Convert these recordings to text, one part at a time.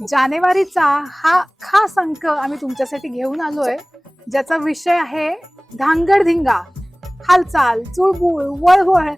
जानेवारीचा हा खास अंक आम्ही तुमच्यासाठी घेऊन आलोय ज्याचा विषय आहे धांगडधिंगा हालचाल चुळबुळ वळवळ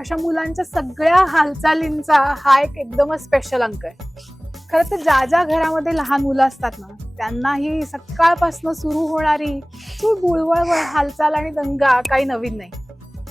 अशा मुलांच्या सगळ्या हालचालींचा हा एक एकदमच स्पेशल अंक आहे. खरं तर ज्या ज्या घरामध्ये लहान मुलं असतात ना त्यांना ही सकाळपासून सुरू होणारी चुळबुळ हालचाल आणि दंगा काही नवीन नाही.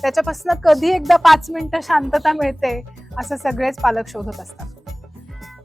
त्याच्यापासून कधी एकदा पाच मिनिटं शांतता मिळते असं सगळेच पालक शोधत असतात.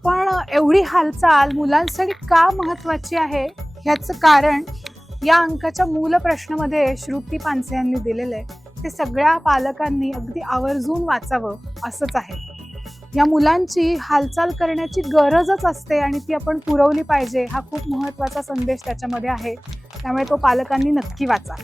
पण एवढी हालचाल मुलांसाठी का महत्वाची आहे? ह्याचं कारण या अंकाच्या मूल प्रश्नामध्ये श्रुती पानसे यांनी दिलेलं आहे. ते सगळ्या पालकांनी अगदी आवर्जून वाचावं असंच आहे. या मुलांची हालचाल करण्याची गरजच असते आणि ती आपण पुरवली पाहिजे हा खूप महत्त्वाचा संदेश त्याच्यामध्ये आहे. त्यामुळे तो पालकांनी नक्की वाचा.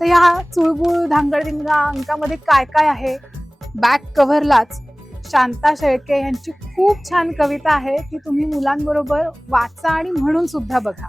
तर ह्या चुळबुळ धांगडधिंगा अंकामध्ये काय काय आहे? बॅक कव्हरलाच शांता शेळके यांची खूप छान कविता आहे ती तुम्ही मुलांबरोबर वाचा आणि म्हणून सुद्धा बघा.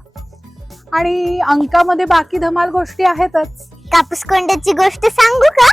आणि अंकामध्ये बाकी धमाल गोष्टी आहेतच. कापूस कोंड्याची गोष्ट सांगू का?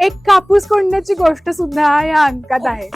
एक कापूस कोंडण्याची गोष्ट सुद्धा या अंकात आहे.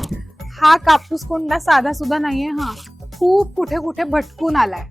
हा कापूस कोंडा साधा सुद्धा नाहीये हा. खूप कुठे कुठे भटकून आलाय.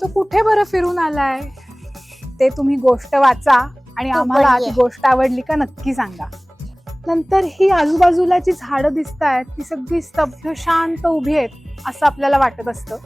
तो कुठे बरं फिरून आलाय? ते तुम्ही गोष्ट वाचा आणि आम्हाला ती. गोष्ट आवडली का नक्की सांगा. नंतर ही आजूबाजूला जी झाडं दिसत आहेत ती सगळी स्तब्ध शांत उभी आहेत असं आपल्याला वाटत असतं.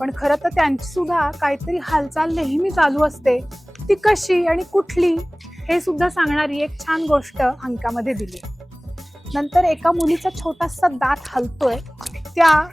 पण खरं तर त्यांची सुद्धा काहीतरी हालचाल नेहमी चालू असते. ती कशी आणि कुठली हे सुद्धा सांगणारी एक छान गोष्ट अंकामध्ये दिली. नंतर एका मुलीचा छोटासा दात हलतोय. त्या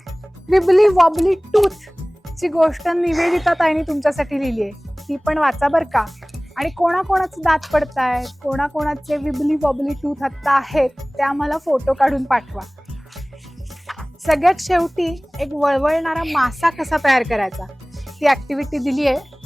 विबली वॉबली टूथ ची गोष्ट निवेदिता ताईने तुमच्यासाठी लिहिली आहे. ती पण वाचा बर का. आणि कोणाकोणाचे दात पडतायत कोणाकोणाचे विबली वॉबली टूथ आत्ता आहेत ते आम्हाला फोटो काढून पाठवा. सगळ्यात शेवटी एक वळवळणारा मासा कसा तयार करायचा? ती ऍक्टिव्हिटी दिली आहे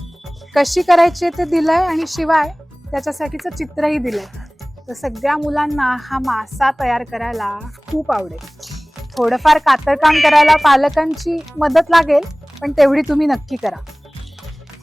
कशी करायची ते दिलंय आणि शिवाय त्याच्यासाठीचं चित्रही दिलंय. तर सगळ्या मुलांना हा मासा तयार करायला खूप आवडेल. थोडंफार कातरकाम करायला पालकांची मदत लागेल पण तेवढी तुम्ही नक्की करा.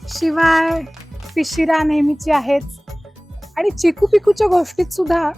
शिवाय पिशिरा नेहमीची आहेच आणि चिकू पिकूच्या गोष्टीत सुद्धा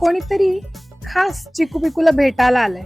कोणीतरी खास चिकू पिकूला भेटायला आलंय.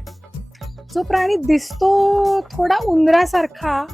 जो प्राणी दिसतो थोडा उंदरासारखा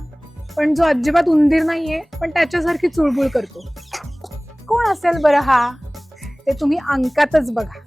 पण जो अजिबात उंदीर नाहीये पण त्याच्यासारखी चुळबुळ करतो. कोण असेल बरं हा? ते तुम्ही अंकातच बघा.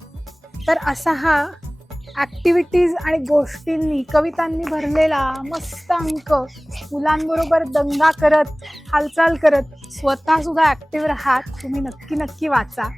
तर असा हा ऍक्टिव्हिटीज आणि गोष्टींनी कवितांनी भरलेला मस्त अंक मुलांबरोबर दंगा करत हालचाल करत स्वतः सुद्धा ऍक्टिव्ह राहात तुम्ही नक्की नक्की वाचा.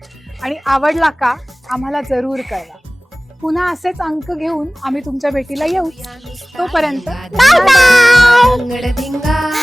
आणि आवडला का आम्हाला जरूर कळवा. पुन्हा असेच अंक घेऊन आम्ही तुमच्या भेटीला येऊ. तोपर्यंत बाय बाय.